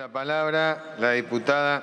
la palabra la diputada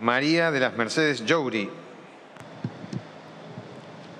María de las Mercedes Jouri.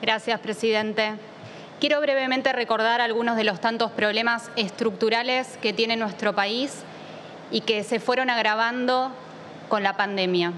Gracias, presidente. Quiero brevemente recordar algunos de los tantos problemas estructurales que tiene nuestro país y que se fueron agravando con la pandemia.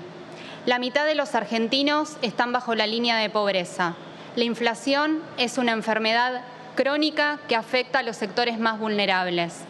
La mitad de los argentinos están bajo la línea de pobreza. La inflación es una enfermedad crónica que afecta a los sectores más vulnerables.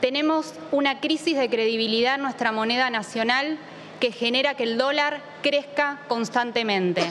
Tenemos una crisis de credibilidad en nuestra moneda nacional que genera que el dólar crezca constantemente.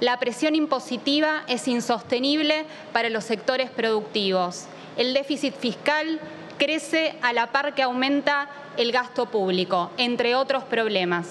La presión impositiva es insostenible para los sectores productivos. El déficit fiscal crece a la par que aumenta el gasto público, entre otros problemas.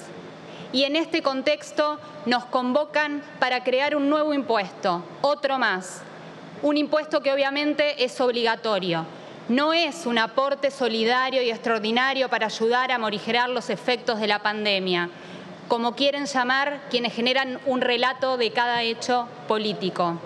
Y en este contexto nos convocan para crear un nuevo impuesto, otro más, un impuesto que obviamente es obligatorio. No es un aporte solidario y extraordinario para ayudar a morigerar los efectos de la pandemia, como quieren llamar quienes generan un relato de cada hecho político.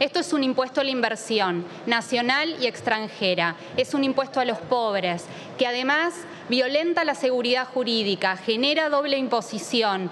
Esto es un impuesto a la inversión nacional y extranjera. Es un impuesto a los pobres, que además violenta la seguridad jurídica, genera doble imposición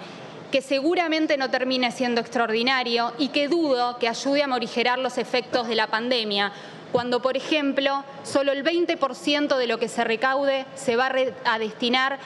que seguramente no termine siendo extraordinario y que dudo que ayude a morigerar los efectos de la pandemia, cuando, por ejemplo, solo el 20% de lo que se recaude se va a destinar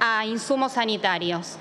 a insumos sanitarios.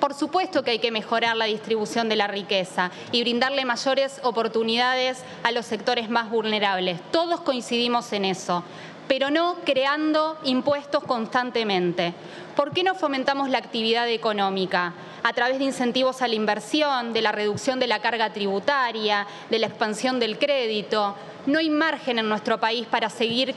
Por supuesto que hay que mejorar la distribución de la riqueza y brindarle mayores oportunidades a los sectores más vulnerables. Todos coincidimos en eso, pero no creando impuestos constantemente. ¿Por qué no fomentamos la actividad económica? A través de incentivos a la inversión, de la reducción de la carga tributaria, de la expansión del crédito. No hay margen en nuestro país para seguir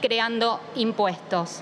creando impuestos.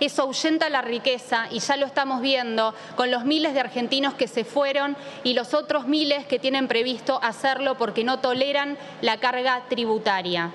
Eso ahuyenta la riqueza y ya lo estamos viendo con los miles de argentinos que se fueron y los otros miles que tienen previsto hacerlo porque no toleran la carga tributaria.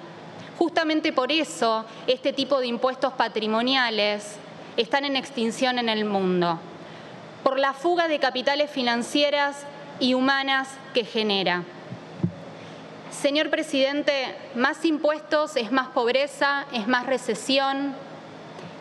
Justamente por eso este tipo de impuestos patrimoniales están en extinción en el mundo, por la fuga de capitales financieras y humanas que genera. Señor presidente, más impuestos es más pobreza, es más recesión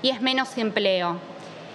y es menos empleo.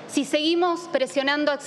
Si seguimos presionando al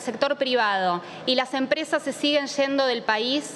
sector, privado y las empresas se siguen yendo del país,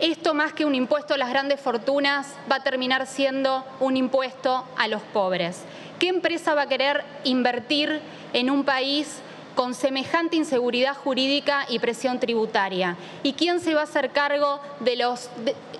esto más que un impuesto a las grandes fortunas va a terminar siendo un impuesto a los pobres. ¿Qué empresa va a querer invertir en un país con semejante inseguridad jurídica y presión tributaria? ¿Y quién se va a hacer cargo de los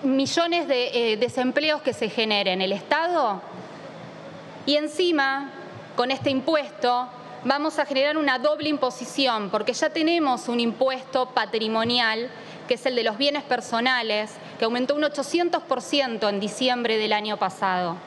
millones de eh, desempleos que se generen? ¿El Estado? Y encima, con este impuesto, vamos a generar una doble imposición, porque ya tenemos un impuesto patrimonial que es el de los bienes personales, que aumentó un 800% en diciembre del año pasado.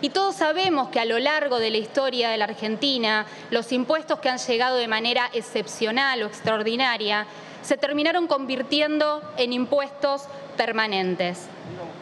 Y todos sabemos que a lo largo de la historia de la Argentina, los impuestos que han llegado de manera excepcional o extraordinaria se terminaron convirtiendo en impuestos permanentes.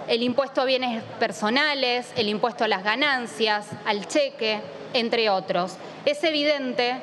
El impuesto a bienes personales, el impuesto a las ganancias, al cheque, entre otros. Es evidente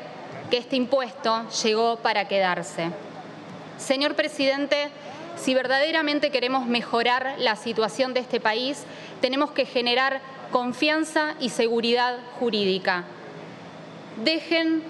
que este impuesto llegó para quedarse. Señor presidente, si verdaderamente queremos mejorar la situación de este país, tenemos que generar confianza y seguridad jurídica. Dejen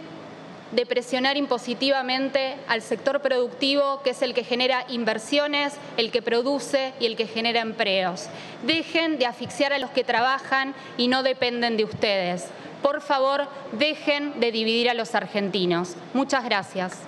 de presionar impositivamente al sector productivo, que es el que genera inversiones, el que produce y el que genera empleos. Dejen de asfixiar a los que trabajan y no dependen de ustedes. Por favor, dejen de dividir a los argentinos. Muchas gracias.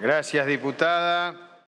Gracias, diputada.